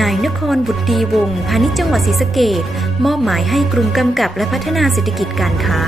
นายนครบุตรดีวงพาณิชย์จังหวัดศรีสะเกดมอบหมายให้กลุ่มกำกับและพัฒนาเศรษฐกิจการค้า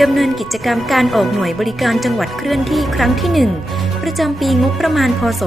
ดำเนินกิจกรรมการออกหน่วยบริการจังหวัดเคลื่อนที่ครั้งที่ 1 ประจำปีงบประมาณพศ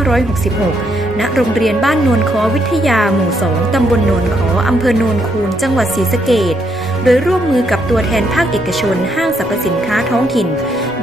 2566 ณ โรงเรียนบ้านโนนขอวิทยาหมู่ 2 ตำบลโนนขออำเภอโนนคูน จังหวัดศรีสะเกดโดยร่วมมือกับตัวแทนภาคเอกชน ห้างสรรพสินค้าท้องถิ่น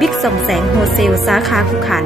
บิ๊กส่องแสงโฮเซล สาขาคุขัน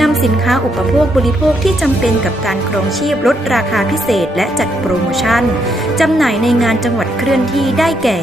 นำสินค้าอุปโภคบริโภคที่จำเป็นกับการครองชีพลดราคาพิเศษและจัดโปรโมชั่น จำหน่ายในงานจังหวัดเคลื่อนที่ได้แก่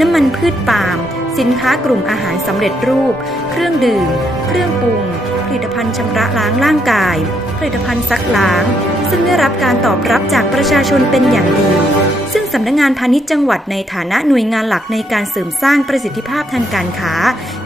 น้ำมันพืชปาล์ม สินค้ากลุ่มอาหารสำเร็จรูป เครื่องดื่ม เครื่องปรุง ผลิตภัณฑ์ชำระล้างร่างกาย ผลิตภัณฑ์ซักล้าง ซึ่งได้รับการตอบรับจากประชาชนเป็นอย่างดี ซึ่งสำนักงานพาณิชย์จังหวัดในฐานะหน่วยงานหลักในการเสริมสร้างประสิทธิภาพทางการค้า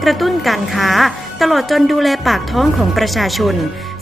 กระตุ้นการค้า ตลอดจนดูแลปากท้องของประชาชน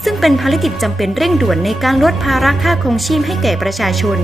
ซึ่งเป็นภารกิจจำเป็นเร่งด่วนในการลดภาระค่าครองชีพให้แก่ประชาชน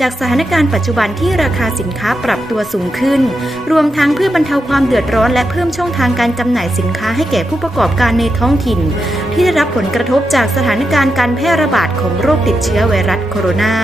จากสถานการณ์ปัจจุบันที่ราคาสินค้าปรับตัวสูงขึ้น รวมทั้งเพื่อบรรเทาความเดือดร้อนและเพิ่มช่องทางการจำหน่ายสินค้าให้แก่ผู้ประกอบการในท้องถิ่น ที่ได้รับผลกระทบจากสถานการณ์การแพร่ระบาดของโรคติดเชื้อไวรัสโคโรนา